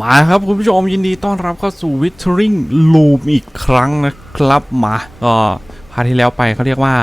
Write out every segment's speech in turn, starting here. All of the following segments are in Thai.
มาครับคุณผู้ชมยินดีต้อนรับเข้าสู่ Withering Loop อีกครั้งนะครับมาก็พาที่แล้วไปเขาเรียกว่า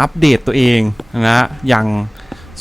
อัปเดตตัวเองนะอย่าง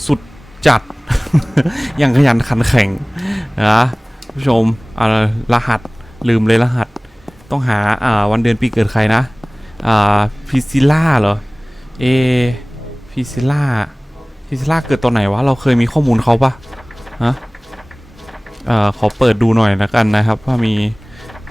สุดจัด อย่างขยันขันแข็งนะคุณผู้ชมอ่ารหัสลืมเลยรหัส ต้องหาอ่าวันเดือนปีเกิดใครนะอ่าพิซิล่าเหรอเอพิซิล่าพิซิล่าเกิดตอนไหนวะเราเคยมีข้อมูลเขาปะฮะ อ่อขอเปิดดูหน่อยแล้วกันนะครับ ว่ามี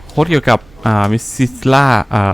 โค้ดเกี่ยวกับอ่ามิสซิสล่าอ่า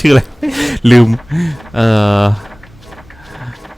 ชื่ออะไร ลืม เอ่อ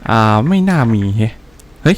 อ่าไม่น่ามีเฮ้เฮ้ย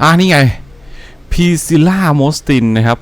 อ่านี่ไงพีซิล่าโมสตินนะครับ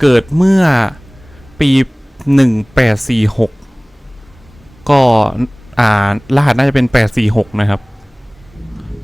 เกิดเมื่อปี 1846 ก็อ่ารหัสน่าจะเป็น 846 นะครับ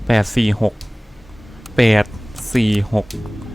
846 846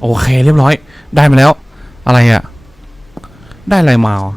โอเคเรียบร้อย ได้มาแล้ว อะไรอะ่ะ ได้อะไรมาวะ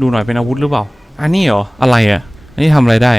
ดูหน่อยเป็นอาวุธหรือเปล่า อันนี้เหรอ อะไรอะ่ะ อันนี้ทำอะไรได้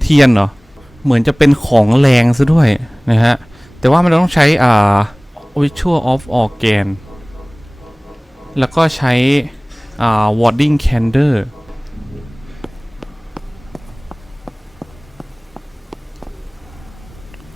เทียนเหรอ เหมือนจะเป็นของแรงซะด้วยนะฮะ แต่ว่ามันต้องใช้อ่า Ritual of Organ แล้วก็ใช้อ่า Warding Candle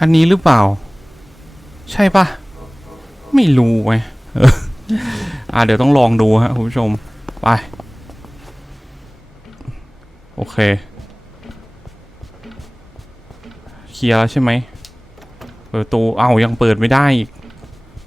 อันนี้หรือเปล่า ใช่ปะ ไม่รู้ไงเอออ่าเดี๋ยวต้องลองดูฮะคุณผู้ชม ไป โอเค เคลียร์แล้วใช่ไหมเปิดตูเอ้ายังเปิดไม่ได้อีก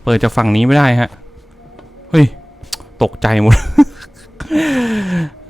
เปิดจากฝั่งนี้ไม่ได้ฮะ เฮ้ย ตกใจหมด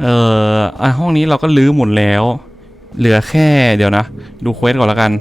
เอออะห้องนี้เราก็ลื้อหมดแล้ว เหลือแค่เดี๋ยวนะ ดูเควสก่อนแล้วกัน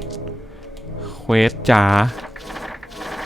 เควสจ๋า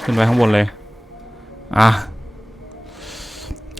ขึ้นไปข้างบนเลย อะ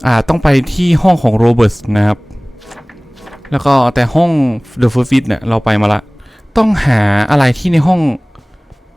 อ่าต้องไปที่ห้องของโรเบิร์ตนะครับ แล้วก็แต่ห้อง The First Fit เนี่ยเราไปมาละ ต้องหาอะไรที่ในห้อง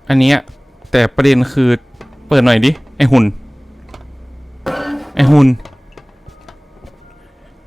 อันเนี้ยแต่ประเด็นคือเปิดหน่อยดิ ไอหุ่น ไอหุ่น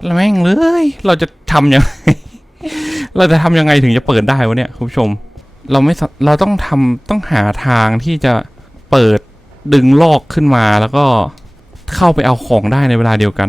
แล้วแม่งเลย เราจะทำยังไง เราจะทำยังไงถึงจะเปิดได้วะเนี่ยคุณผู้ชม เราไม่เราต้องทำต้องหาทางที่จะเปิด ดึงลอกขึ้นมาแล้วก็เข้าไปเอาของได้ในเวลาเดียวกัน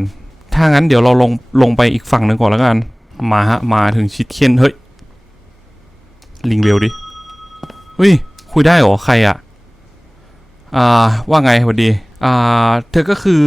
ถ้างั้นเดี๋ยวเราลงลงไปอีกฝั่งหนึ่งก่อนแล้วกัน มาฮะ มาถึงชิดเคนเฮ้ย ลิงเบลดิเฮ้ย คุยได้เหรอ ใครอะอ่า ว่าไงสวัสดี อ่า เธอก็คือ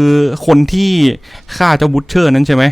คนที่ฆ่าเจ้าบุชเชอร์นั้นใช่ไหม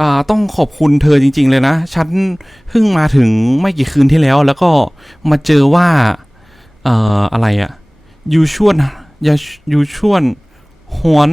อ่า ต้องขอบคุณเธอจริง ๆ เลยนะ ฉันเพิ่งมาถึงไม่กี่คืนที่แล้ว แล้วก็มาเจอว่า เอ่อ อะไรอะยูชวน อย่าอยู่ชวนฮวน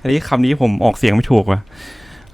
อันนี้คำนี้ผมออกเสียงไม่ถูกว่ะ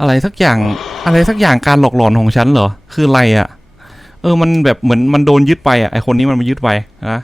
อะไรสักอย่างอะไรสักอย่างการหลอกหลอนของฉันเหรอ คืออะไรอะ่ะ เออมันแบบเหมือนมันโดนยึดไปอะ่ะไอคนนี้มันมายึดไปนะ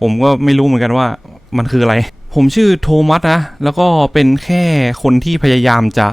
ผมก็ไม่รู้เหมือนกันว่ามันคืออะไร ผมชื่อโทมัสนะ แล้วก็เป็นแค่คนที่พยายามจะ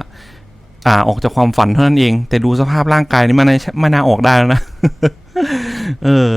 อ่าออกจากความฝันเท่านั้นเอง แต่ดูสภาพร่างกายนี่มันไม่น่าออกได้แล้วนะ เออ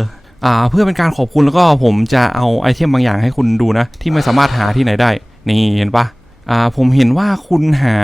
อ่าเพื่อเป็นการขอบคุณแล้วก็ผมจะเอาไอเทมบางอย่างให้คุณดูนะ ที่ไม่สามารถหาที่ไหนได้ นี่เห็นปะอ่าผมเห็นว่าคุณหา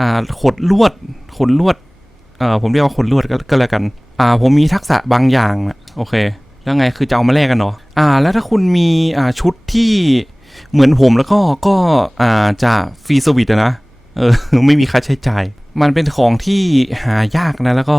อ่าขดลวดขนลวดเอ่อผมเรียกว่าขนลวดก็ก็แล้วกันอ่าผมมีทักษะบางอย่างนะโอเค แล้วไงคือจะเอามาแลกกันเหรออ่า แล้วถ้าคุณมีอ่าชุดที่เหมือนผมแล้วก็ก็อ่าจะฟรีสวิตนะเออไม่มีค่าใช้จ่าย มันเป็นของที่หายากนะแล้วก็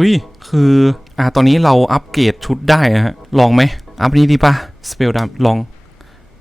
เฮ้ย คือ อ่า ตอนนี้เราอัปเกรดชุดได้นะฮะ ลองไหม อัพนี้ดีปะสเปลดลอง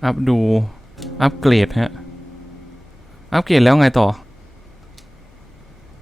อัพดู อัปเกรดฮะ อัปเกรดแล้วไงต่อ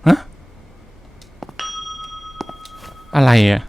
ฮะ อะไรอะ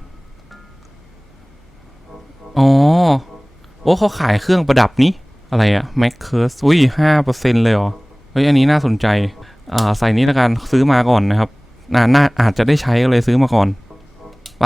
อ๋อ โอ้เขาขายเครื่องประดับนี้ อะไรอะ Mac Curse อุ้ยห้าเปอร์เซ็นเลยเหรอ เฮ้ย อันนี้น่าสนใจ อ่า ใส่นี้ละกัน ซื้อมาก่อนนะครับ น่าน่าอาจจะได้ใช้ก็เลยซื้อมาก่อน ไป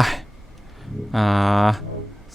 อ่า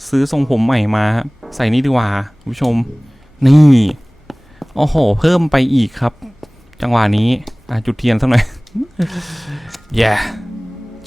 ซื้อทรงผมใหม่มาครับใส่นี่ดีกว่าคุณผู้ชม นี่ โอ้โห เพิ่มไปอีกครับ จังหวะนี้ อะจุดเทียนสักหน่อยแย่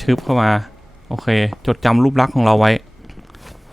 ชึบเข้ามา โอเค จดจำรูปลักษณ์ของเราไว้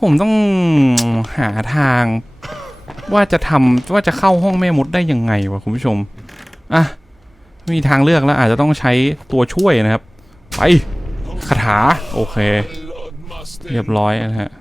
ผมต้องหาทาง ว่าจะทำว่าจะเข้าห้องแม่มดได้ยังไงวะคุณผู้ชม อะ ไม่มีทางเลือกแล้วอาจจะต้องใช้ตัวช่วยนะครับ ไปคาถา โอเค เรียบร้อยนะฮะ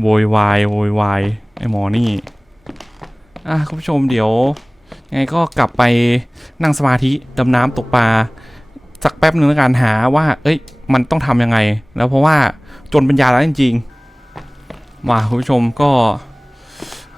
โวยวายโวยวายไอหมอนี่ อะคุณผู้ชมเดี๋ยวยังไงก็กลับไปนั่งสมาธิดำน้ำตกปลาสักแป๊บหนึ่งแล้วกันหาว่า เอ้ย มันต้องทำยังไง แล้วเพราะว่าจนปัญญาแล้วจริงๆมาคุณผู้ชมก็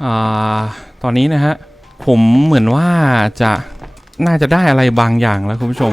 อ่าตอนนี้นะฮะ ผมเหมือนว่าจะน่าจะได้อะไรบางอย่างแล้วคุณผู้ชม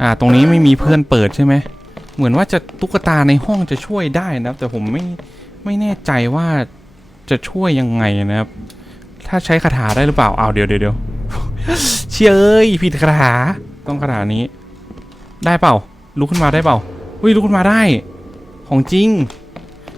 อ่า ตรงนี้ไม่มีเพื่อนเปิดใช่ไหม เหมือนว่าจะตุ๊กตาในห้องจะช่วยได้นะครับ แต่ผมไม่ไม่แน่ใจว่าจะช่วยยังไงนะครับ ถ้าใช้คาถาได้หรือเปล่าเอาเดี๋ยวเดี๋ยวเดี๋ยวเชื่ยเอ้ยผิดคาถาต้องคาถานี้ ได้เปล่าลุกขึ้นมาได้เปล่าอุ้ยลุกขึ้นมาได้ ของจริง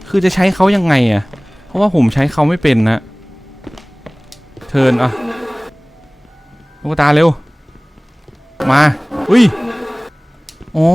คือจะใช้เขายังไงอะ่ะ เพราะว่าผมใช้เขาไม่เป็นนะ เทิร์นอะลูกตาเร็ว มา อุ้ยอ๋อ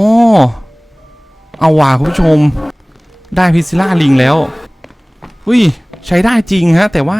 เอาว่ะคุณผู้ชม ได้พิซซิล่าลิงแล้ว อุ้ย ใช้ได้จริงฮะ แต่ว่า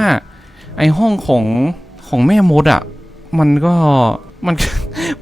ไอห้องของของแม่มดอะ่ะ มันก็มัน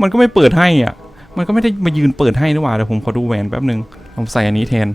มันก็ไม่เปิดให้อะ มันก็ไม่ได้มายืนเปิดให้นี่หว่าเดี๋ยวผมขอดูแหวนแป๊บหนึ่งผมใส่อันนี้แทน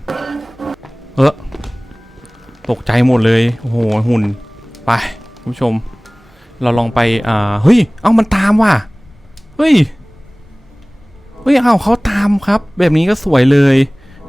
เออตกใจหมดเลย โอ้โห หุ่น ไป คุณผู้ชม เราลองไปอ่าเฮ้ย เอ้ามันตามว่ะ เฮ้ย เฮ้ย เอ้าเขาตามครับ แบบนี้ก็สวยเลย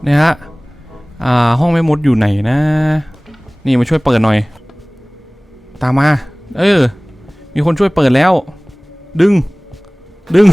นะฮะ อ่า ห้องแม่มดอยู่ไหนนะ นี่มาช่วยเปิดหน่อย ตามมา เออ มีคนช่วยเปิดแล้ว ดึง ดึง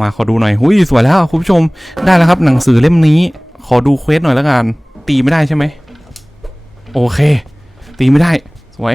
มาขอดูหน่อย หุยสวยแล้วคุณผู้ชม ได้แล้วครับหนังสือเล่มนี้ ขอดูเควสหน่อยแล้วกัน ตีไม่ได้ใช่ไหม โอเค ตีไม่ได้ สวย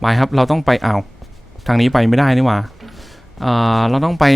ไปครับเราต้องไปเอาทางนี้ไปไม่ได้นี่หว่าเราต้องไป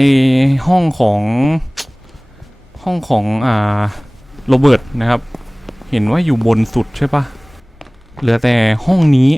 ห้องของห้องของอ่าโรเบิร์ตนะครับ เห็นว่าอยู่บนสุดใช่ปะเหลือแต่ห้องนี้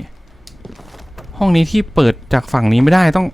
ห้องนี้ที่เปิดจากฝั่งนี้ไม่ได้ต้อง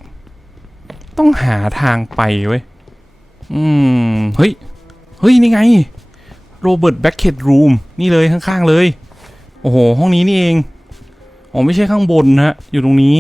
ต้องหาทางไปเว้ยอืมเฮ้ยเฮ้ยนี่ไงโรเบิร์ตแบ็กเ t ดรูมนี่เลยข้างๆเลย โอ้โห ห้องนี้นี่เอง อ๋อไม่ใช่ข้างบนนะฮะอยู่ตรงนี้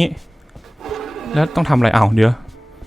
แล้วต้องทำอะไรอ้าวเดี๋ยว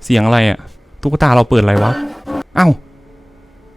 เสียงอะไรอะตุ๊กตาเราเปิดอะไรวะอ้าว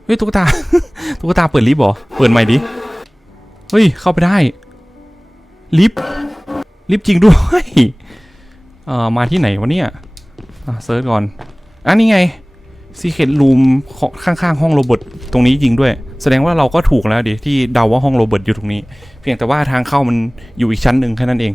เฮ้ยตุ๊กตาตุ๊กตาเปิดลิฟต์หรอเปิดใหม่ดิเฮ้ยเข้าไปได้ลิฟต์ลิฟต์จริงด้วยเอ่อมาที่ไหนวะเนี่ยอะเซิร์ชก่อนอันนี้ไง Secret Room ข้างๆห้องโรบิร์ตตรงนี้จริงด้วย แสดงว่าเราก็ถูกแล้วดิที่เดาว่าห้องโรเบิร์ตอยู่ตรงนี้ เพียงแต่ว่าทางเข้ามันอยู่อีกชั้นหนึ่งแค่นั้นเอง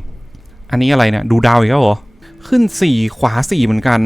อันนี้อะไรเนี่ยดูดาวอีกแล้วเหรอ ขึ้นสี่ขวาสี่เหมือนกัน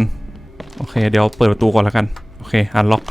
โอเค เดี๋ยวเปิดประตูก่อนแล้วกัน โอเคอันล็อก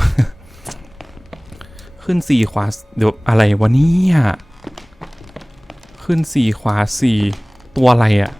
ขึ้นสี่ขวาเดี๋ยวอะไรวะเนี่ยขึ้นสี่ขวาสี่ตัวอะไรอะ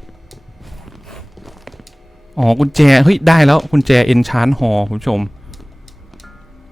อ๋อกุญแจ เฮ้ย ได้แล้วกุญแจเอนชานหอคุณผู้ชม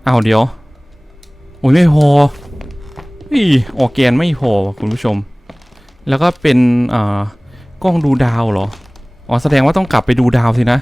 เอาเดี๋ยว โอ้ยไม่พอเฮ้ยออกแกนไม่พอคุณผู้ชม แล้วก็เป็นอ่ากล้องดูดาวเหรอ อ๋อแสดงว่าต้องกลับไปดูดาวสินะ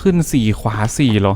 ขึ้นสี่ขวาสี่เหรอ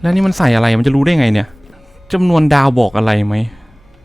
แล้วนี่มันใส่อะไรมันจะรู้ได้ไงเนี่ยจำนวนดาวบอกอะไรไหม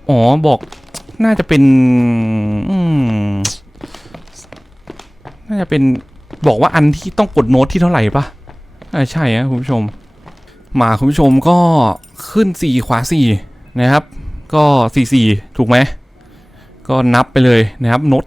อ๋อบอกน่าจะเป็นอืมน่าจะเป็นบอกว่าอันที่ต้องกดโน้ตที่เท่าไหร่ปะอ่าใช่ฮะคุณผู้ชม มาคุณผู้ชมก็ขึ้น4ขวา4 นะครับ ก็4 4ถูกไหม ก็นับไปเลยนะครับโน้ต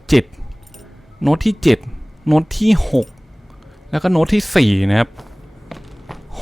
7โน้ตที่7โน้ตที่6แล้วก็โน้ตที่4นะครับ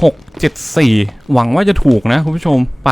6 7 4หวังว่าจะถูกนะคุณผู้ชม ไป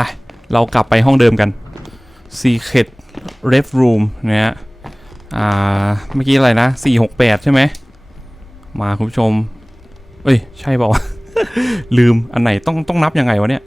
เรากลับไปห้องเดิมกัน Secret Red Room นะฮะอ่า เมื่อกี้อะไรนะ 468 ใช่ไหม มาคุณผู้ชม เอ้ย ใช่เปล่าวลืมอันไหนต้องต้องนับยังไงวะเนี่ย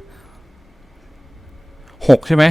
หกใช่ไหม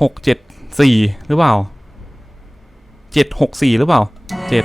หกเจ็ดสี่หรือเปล่าเจ็ดหกสี่หรือเปล่าเจ็ด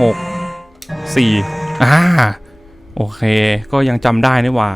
หกสี่อ่าโอเค ก็ยังจำได้นี่ว่า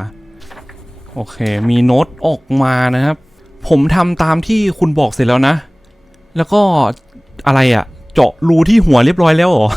โอเค มีโน้ตออกมานะครับ ผมทำตามที่คุณบอกเสร็จแล้วนะ แล้วก็อะไรอะเจาะรูที่หัวเรียบร้อยแล้วเหรอ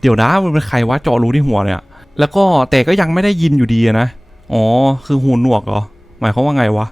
เดี๋ยวนะมันเป็นใครวะเจาะรูที่หัวเนี่ย แล้วก็แต่ก็ยังไม่ได้ยินอยู่ดีนะ อ๋อ คือหูหนวกเหรอ หมายความว่าไงวะ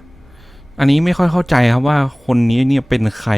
อันนี้ไม่ค่อยเข้าใจครับว่าคนนี้เนี่ยเป็นใคร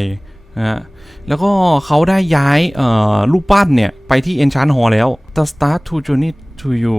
นะฮะแล้วก็เขาได้ย้ายเอ่อรูปปั้นเนี่ย ไปที่ Enchant Hall แล้ว The Start to Journey to You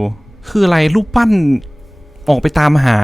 คืออะไรรูปปั้นออกไปตามหา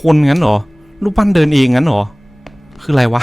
คนงั้นเหรอ รูปปั้นเดินเองงั้นเหรอ คืออะไรวะ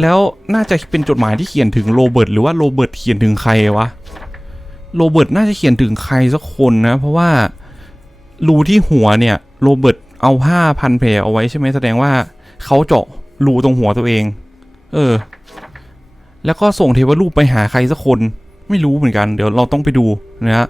แล้วน่าจะเป็นจดหมายที่เขียนถึงโรเบิร์ตหรือว่าโรเบิร์ตเขียนถึงใครวะโรเบิร์ตน่าจะเขียนถึงใครสักคนนะ เพราะว่ารูที่หัวเนี่ยโรเบิร์ต เอาผ้าพันแผลเอาไว้ใช่ไหมแสดงว่าเขาเจาะรูตรงหัวตัวเอง เออ แล้วก็ส่งเทวรูปไปหาใครสักคน ไม่รู้เหมือนกัน เดี๋ยวเราต้องไปดูนะฮะ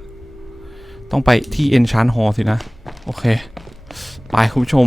ต้องไปที่เอนชานฮอสินะ โอเค ไปคุณผู้ชม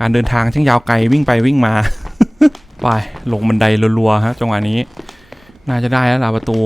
การเดินทางช่างยาวไกลวิ่งไปวิ่งมา ไปลงบันไดรัวๆฮะจังหวะนี้ น่าจะได้แล้วล่ะประตู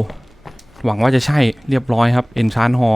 หวังว่าจะใช่เรียบร้อยครับเอนชานฮอ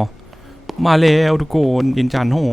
มาแล้วทุกคนเอนชานฮอ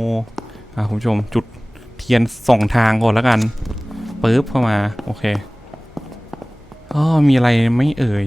อะคุณผู้ชมจุด เทียนสองทางก่อนแล้วกันปึ๊บเข้ามา โอเคอ๋อมีอะไรไม่เอ่ย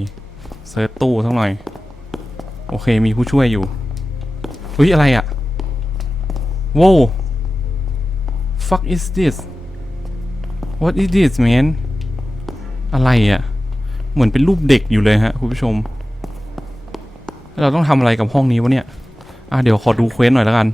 เซิร์ชตู้สักหน่อย โอเคมีผู้ช่วยอยู่อุ้ยอะไรอะโว้ fuck is this what is this man อะไรอะ่ะ เหมือนเป็นรูปเด็กอยู่เลยฮะคุณผู้ชม เราต้องทำอะไรกับห้องนี้วะเนี่ย อะเดี๋ยวขอดูเควสหน่อยแล้วกัน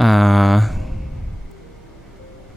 อ่า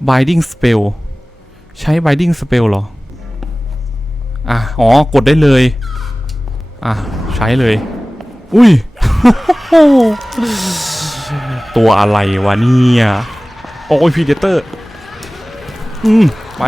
binding spell ใช้ binding spell หรอ อะ อ๋อ กดได้เลย อะ ใช้เลย อุ้ย ตัวอะไรวะเนี่ย โอ้ยพีเดเตอร์ อืม ไป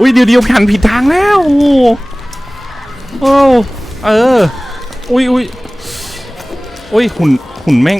อุ้ย เดี๋ยวเดียวหันผิดทางแล้วโอ้โหโอ้เออ อุ้ยอุ้ยอุ้ยหุ่นหุ่นแม่ง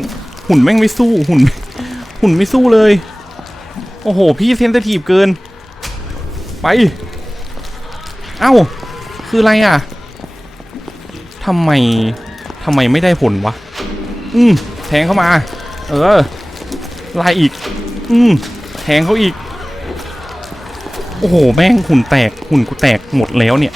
หุ่นแม่งไม่สู้หุ่น หุ่นไม่สู้เลย โอ้โห พี่เซนซิทีฟเกิน ไป เอ้า คืออะไรอะทำไมทำไมไม่ได้ผลวะ อืม แทงเข้ามา เออไล่อีก อืม แทงเขาอีก โอ้โห แม่งหุ่นแตก หุ่นกูแตกหมดแล้วเนี่ย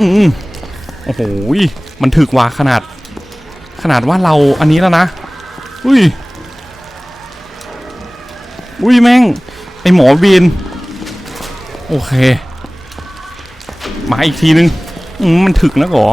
อืมโอ้โห มันถึกว่าขนาด ขนาดว่าเราอันนี้แล้วนะ อุ้ย อุ้ยแม่ง ไอหมอบีน โอเค มาอีกทีนึงมันถึกนะหรอ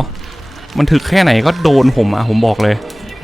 มันถึกแค่ไหนก็โดนผมอะผมบอกเลย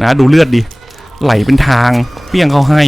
นะ ดูเลือดดิ ไหลเป็นทาง เปี้ยงเขาให้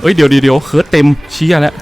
เอ้ยเดี๋ยวเดี๋ยวเคิร์ดเต็มเชียแล้ว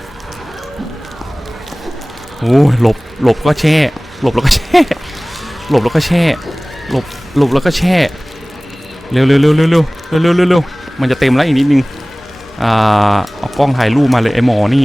โอ้หลบหลบก็แช่ หลบแล้วก็แช่ หลบแล้วก็แช่ หลบหลบแล้วก็แช่ เร็วเร็วเร็วเร็วเร็วเร็วเร็วมันจะเต็มแล้วอีกนิดนึง อ่าเอากล้องถ่ายรูปมาเลยไอหมอนี่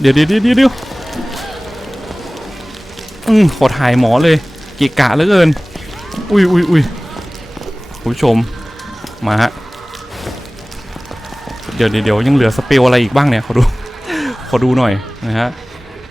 เดี๋ยวเดี๋ยวเดี๋ยวเดี๋ยวอืมขอถ่ายหมอเลย เกะกะเหลือเกิน อุ้ยอุ้ยอุ้ยคุณผู้ชม มาฮะ เดี๋ยวเดี๋ยวยังเหลือสเปลอะไรอีกบ้างเนี่ยขอดูขอดูหน่อยนะฮะ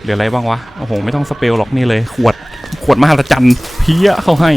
เหลืออะไรบ้างวะ โอ้โห ไม่ต้องสเปลหรอกนี่เลย ขวด ขวดมหัศจรรย์เพี้ยเข้าให้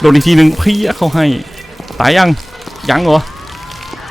โดนอีกทีหนึ่งเพี้ยเข้าให้ ตายยัง ยังเหรอ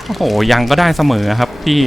โอ้โหยังก็ได้เสมอครับพี่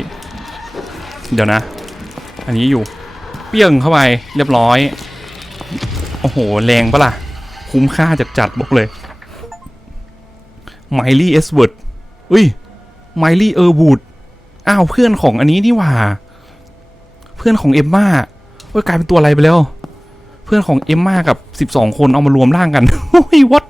เดี๋ยวนะ อันนี้อยู่ เปี้ยงเข้าไปเรียบร้อย โอ้โห แรงปะล่ะ คุ้มค่าจัดจัดบอกเลยไมลี่เอสเวิร์ดอุ้ยไมลี่เออร์บูดอ้าวเพื่อนของอันนี้นี่หว่า เพื่อนของเอมมาโอ้ยกลายเป็นตัวอะไรไปแล้ว เพื่อนของเอมมากับ 12 คนเอามารวมร่างกันโอ้ยวัด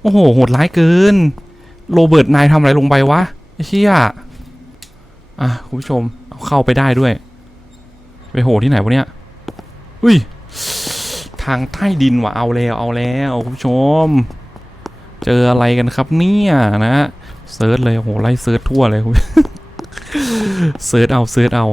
โอ้โหโหดร้ายเกิน โรเบิร์ตนายทำอะไรลงไปวะ เชี่ยอะคุณผู้ชมเอาเข้าไปได้ด้วย ไปโหที่ไหนวะเนี่ย อุ้ย ทางใต้ดินว่ะเอาแล้วเอาแล้วคุณผู้ชม เจออะไรกันครับเนี่ยนะเซิร์ชเลยโหไล่เซิร์ชทั่วเลยคุณเซิร์ชเอาเซิร์ชเอา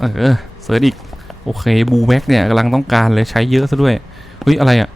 เออเซิร์ชอีก โอเคบูแบ็กเนี่ยกำลังต้องการเลยใช้เยอะซะด้วยเฮ้ยอะไรอะ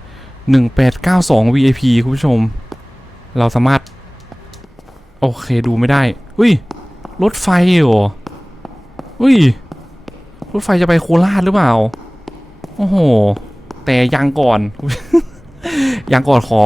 หนึ่งแปดเก้าสอง VIP คุณผู้ชม เราสามารถ โอเคดูไม่ได้ อุ้ย รถไฟเหรอ อุ้ย รถไฟจะไปโคราชหรือเปล่า โอ้โห แต่ยังก่อน ยังก่อนขอ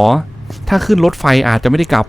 ถ้าขึ้นรถไฟอาจจะไม่ได้กลับ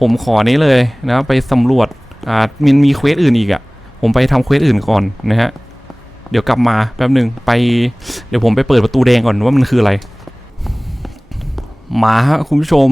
ผมขอนี้เลยนะ ไปสำรวจ อ่ามันมีเควสอื่นอีกอะ่ะ ผมไปทำเควสอื่นก่อนนะฮะ เดี๋ยวกลับมาแป๊บหนึ่งไป เดี๋ยวผมไปเปิดประตูแดงก่อนว่ามันคืออะไร มาฮะคุณผู้ชม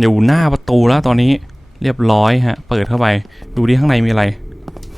อยู่หน้าประตูแล้วตอนนี้ เรียบร้อยฮะ เปิดเข้าไป ดูดิข้างในมีอะไร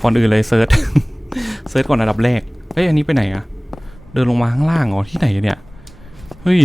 ก่อนอื่นเลยเซิร์ช เซิร์ชก่อนอันดับแรก เฮ้ย อันนี้ไปไหนอะเดินลงมาข้างล่างเหรอ ที่ไหนเนี่ย เฮ้ย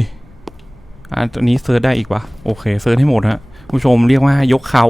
อันตัวนี้เซิร์ชได้อีกปะโอเค เซิร์ชให้หมดฮะ ผู้ชมเรียกว่ายกเขา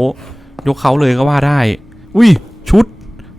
ยกเขาเลยก็ว่าได้ อุ้ย ชุด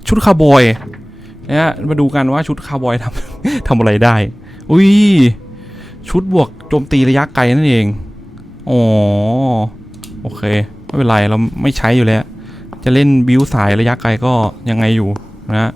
ชุดคาวบอยเนี่ยมาดูกันว่าชุดคาวบอยทำทำอะไรได้ อุ้ย ชุดบวกโจมตีระยะไกลนั่นเอง อ๋อ โอเค ไม่เป็นไรเราไม่ใช้อยู่แล้ว จะเล่นบิวสายระยะไกลก็ยังไงอยู่นะฮะ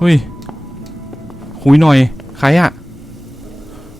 อุ้ยคุยหน่อย ใครอะ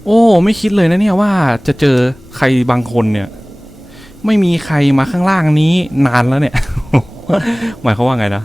โอ้ไม่คิดเลยนะเนี่ยว่าจะเจอใครบางคนเนี่ย ไม่มีใครมาข้างล่างนี้นานแล้วเนี่ยหมายเขาว่าไงนะ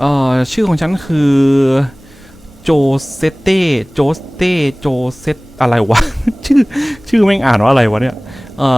เอ่อชื่อของฉันคือโจเซเต้โจสเต้โจเซตอะไรวะ ชื่อชื่อแม่งอ่านว่าอะไรวะเนี่ย เอ่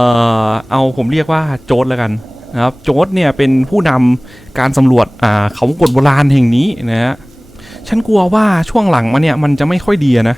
อเอาผมเรียกว่าโจดแล้วกันนะครับโจดเนี่ยเป็นผู้นำการสำรวจอ่าเขากดโบราณแห่งนี้นะฮะฉันกลัวว่าช่วงหลังมาเนี่ยมันจะไม่ค่อยดีนะ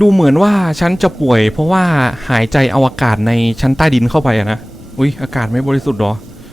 ดูเหมือนว่าฉันจะป่วย เพราะว่าหายใจเอาอากาศในชั้นใต้ดินเข้าไปอะนะอุ้ยอากาศไม่บริสุทธิ์หรอ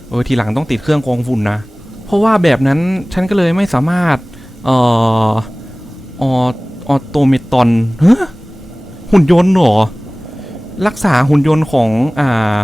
เออทีหลังต้องติดเครื่องกรองฝุ่นนะเพราะว่าแบบนั้นฉันก็เลยไม่สามารถเอ่ออออโตเมตอนฮะหุ่นยนต์หรอ รักษาหุ่นยนต์ของอ่า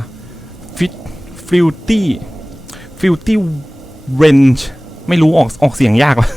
ฟิตฟิลตี้ฟิลตี้เรนจ์ไม่รู้ออกออกเสียงยากวะ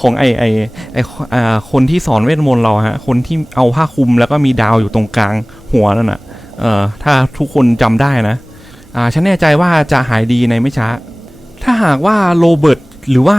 ของไอไอไออคนที่สอนเวทมนต์เราฮะ คนที่เอาผ้าคลุมแล้วก็มีดาวอยู่ตรงกลางหัวนั่นน่ะเอ่อถ้าทุกคนจำได้นะอ่าฉันแน่ใจว่าจะหายดีในไม่ช้า ถ้าหากว่าโรเบิร์ตหรือว่า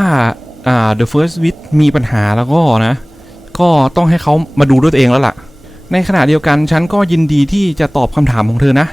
อ่า The First w i t h มีปัญหาแล้วก็นะ ก็ต้องให้เขามาดูด้วยตัวเองแล้วล่ะ ในขณะเดียวกันฉันก็ยินดีที่จะตอบคำถามของเธอนะ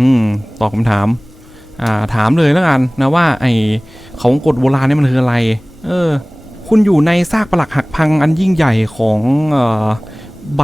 อืม ตอบคำถาม อ่า ถามเลยแล้วกันนะว่า ไอขาวงกดโบราณนี่มันคืออะไร เออ คุณอยู่ในซากปรักหักพังอันยิ่งใหญ่ของเอ่อไบ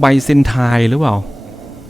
ไบเซนไทหรือเปล่า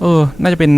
เออ น่าจะเป็น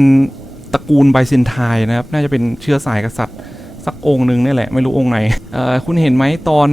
ตระกูลไบเซนไทนะครับ น่าจะเป็นเชื้อสายกษัตริย์ สักองค์หนึ่งนี่แหละ ไม่รู้องค์ไหน เออคุณเห็นไหมตอน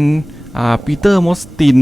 อ่าปีเตอร์มอสติน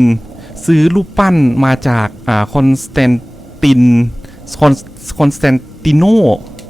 ซื้อรูปปั้นมาจากอ่าคอนสแตน ตินคอนคอนสแตนติโน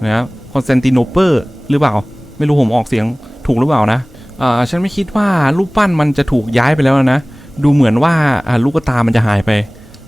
นะครับคอนสแตนติโนเปอร์หรือเปล่า ไม่รู้ผมออกเสียงถูกหรือเปล่านะอ่าฉันไม่คิดว่ารูปปั้นมันจะถูกย้ายไปแล้วนะ ดูเหมือนว่าอ่าลูกตามันจะหายไป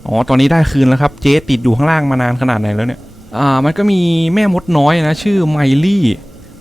อ๋อ ตอนนี้ได้คืนแล้วครับ เจ๊ติดอยู่ข้างล่างมานานขนาดไหนแล้วเนี่ย อ่า มันก็มีแม่มดน้อยนะ ชื่อไมลี่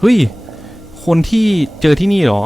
เฮ้ย คนที่เจอที่นี่เหรอ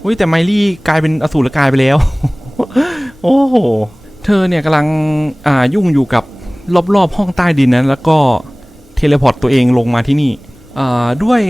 เฮ้ย แต่ไมลี่กลายเป็นอสูรกายไปแล้ว โอ้โห เธอเนี่ยกำลัง อ่า ยุ่งอยู่กับ รอบๆห้องใต้ดินนั้นแล้วก็เทเลพอร์ตตัวเองลงมาที่นี่ด้วย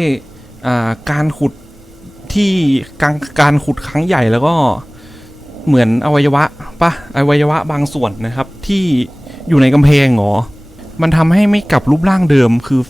การขุดที่การการขุดครั้งใหญ่แล้วก็เหมือนอวัยวะปะอวัยวะบางส่วนนะครับที่อยู่ในกำแพงเหรอ มันทำให้ไม่กลับรูปร่างเดิมคือ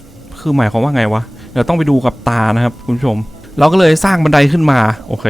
คือหมายความว่าไงวะ เดี๋ยวต้องไปดูกับตานะครับคุณผู้ชม เราก็เลยสร้างบันไดขึ้นมาโอเค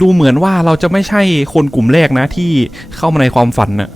ดูเหมือนว่าเราจะไม่ใช่คนกลุ่มแรกนะที่เข้ามาในความฝันน่ะ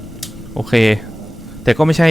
โอเค แต่ก็ไม่ใช่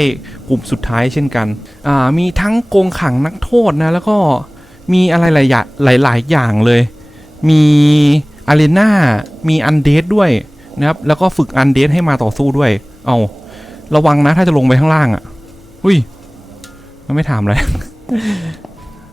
กลุ่มสุดท้ายเช่นกันอ่ามีทั้งโกงขังนักโทษนะ แล้วก็มีอะไรหลายอย่างหลาย ๆ อย่างเลย มีอารีนามีอันเดดด้วยนะครับ แล้วก็ฝึกอันเดดให้มาต่อสู้ด้วย เอาระวังนะถ้าจะลงไปข้างล่างอะ่ะอุ้ย มันไม่ถามเลย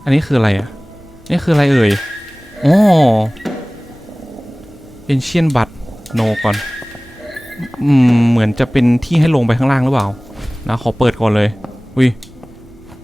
อันนี้คืออะไรอะ่ะ นี่คืออะไรเอ่ยอ๋อเอนเชียนบัตโนก่อน อืม เหมือนจะเป็นที่ให้ลงไปข้างล่างหรือเปล่า นะขอเปิดก่อนเลยอุ้ย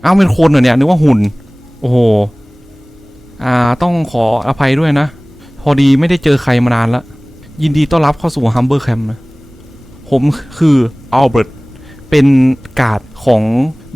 อ้าวเป็นคนเหรอเนี่ยนึกว่าหุ่น โอ้โหอ่าต้องขออภัยด้วยนะ พอดีไม่ได้เจอใครมานานล้วยินดีต้อนรับเข้าสู่ฮัมเบอร์แคมป์นะผมคืออัลเบิร์ตเป็นการ์ดของ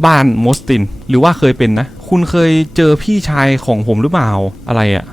บ้านมอสติน หรือว่าเคยเป็นนะ คุณเคยเจอพี่ชายของผมหรือเปล่าอะไรอะ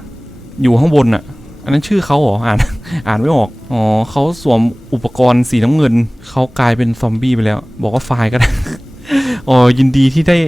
อยู่ข้างบนอะ อันนั้นชื่อเขาเหรออ่านอ่านไม่ออกอ๋อเขาสวมอุปกรณ์สีน้ำเงินเขากลายเป็นซอมบี้ไปแล้ว บอกว่าไฟล์ก็ได้อ๋อยินดีที่ได้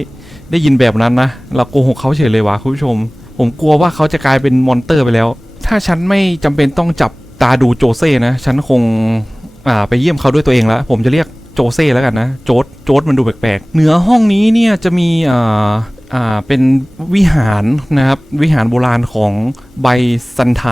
ได้ยินแบบนั้นนะเราโกหกเขาเฉยเลยวะคุณผู้ชม ผมกลัวว่าเขาจะกลายเป็นมอนเตอร์ไปแล้ว ถ้าฉันไม่จำเป็นต้องจับตาดูโจเซ่นะ ฉันคงอ่าไปเยี่ยมเขาด้วยตัวเองแล้วผมจะเรียกโจเซ่แล้วกันนะ โจดโจดมันดูแปลกๆ เหนือห้องนี้เนี่ยจะมีอ่า เป็นวิหารนะครับ วิหารโบราณของไบซันไท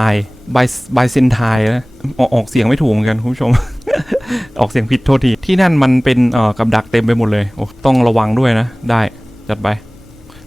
ไบไบเซนไทนะออกออกเสียงไม่ถูกเหมือนกันคุณผู้ชม ออกเสียงผิดโทษที ที่นั่นมันเป็นกับดักเต็มไปหมดเลยโอ้ต้องระวังด้วยนะ ได้จัดไป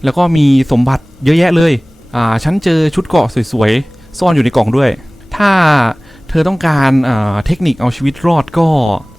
แล้วก็มีสมบัติเยอะแยะเลย อ่า ฉันเจอชุดเกราะสวยๆ ซ่อนอยู่ในกล่องด้วย ถ้าเธอต้องการเทคนิคเอาชีวิตรอดก็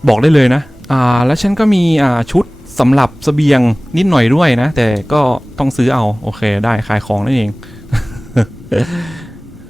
บอกได้เลยนะ อ่า แล้วฉันก็มีอ่าชุด สำหรับเสบียงนิดหน่อยด้วยนะ แต่ก็ต้องซื้อเอา โอเค ได้ขายของนั่นเอง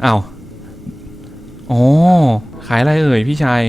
เอาอ๋อ ขายอะไรเอ่ยพี่ชาย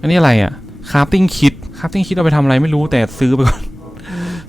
อันนี้อะไรอะ่ะคราฟติ้งคิดคราฟติ้งคิดเอาไปทำอะไรไม่รู้แต่ซื้อไปก่อน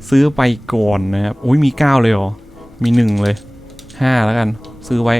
ซื้อไปก่อนนะครับอุ้ยมีเก้าเลยเหรอ มีหนึ่งเลยห้าแล้วกัน ซื้อไว้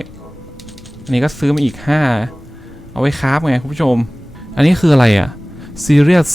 อันนี้ก็ซื้อมาอีกห้าเอาไว้คราฟไงคุณผู้ชม อันนี้คืออะไรอะ Serious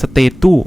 Status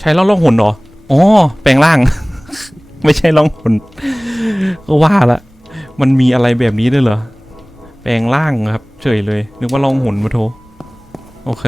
ใช้ล่องล่องหุ่นเหรออ๋อแปลงร่าง ไม่ใช่ล่องหุ่นก็ว่าละมันมีอะไรแบบนี้ด้วยเหรอแปลงร่างครับ เฉยเลย นึกว่าล่องหุ่นมาโทโอเค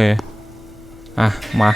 อะ มา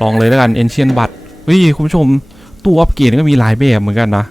ลองเลยแล้วกัน Ancient บัตเฮ้ยคุณผู้ชมตู้อัปเกรดนี่ก็มีหลายแบบเหมือนกันนะ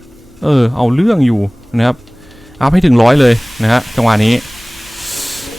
เออ เอาเรื่องอยู่นะครับอัพให้ถึงร้อยเลยนะฮะจังหวะนี้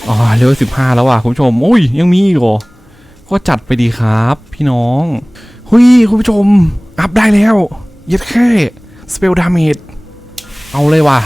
อ๋อเลเวลสิบห้าแล้วว่ะคุณผู้ชม อุ้ย ยังมีอีกเหรอก็จัดไปดีครับ พี่น้อง หุยคุณผู้ชม อัพได้แล้วย็ดแค่สเปลดาเมจเอาเลยว่ะ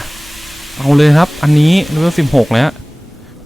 เอาเลยครับ อันนี้เลเวลสิบหกแล้ว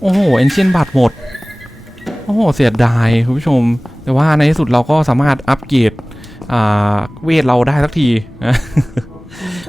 โอ้โหเอนเชียนบัตหมด โอ้โห เสียดายคุณผู้ชม แต่ว่าในที่สุดเราก็สามารถอัปเกรดอ่าเวทเราได้สักที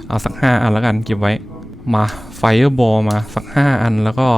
เอาสักห้าอันแล้วกันเก็บไว้ มาไฟบอลมาสักห้าอันแล้วก็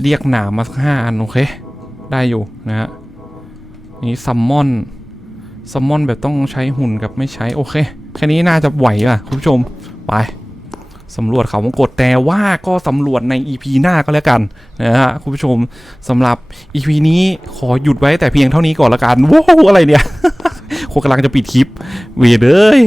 เรียกหนามมาสักห้าอัน โอเค ได้อยู่นะฮะ นี่ซัมมอน ซัมมอนแบบต้องใช้หุ่นกับไม่ใช้โอเค แค่นี้น่าจะไหวอะคุณผู้ชม ไปสำรวจเขาวงกดแต่ว่าก็สำรวจใน EP หน้าก็แล้วกันนะฮะคุณผู้ชมสำหรับ EP นี้ขอหยุดไว้แต่เพียงเท่านี้ก่อนละกันว้าวอะไรเนี่ยโคกำลังจะปิดคลิปเวเดย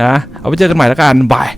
นะเอาไปเจอกันใหม่ละกันบาย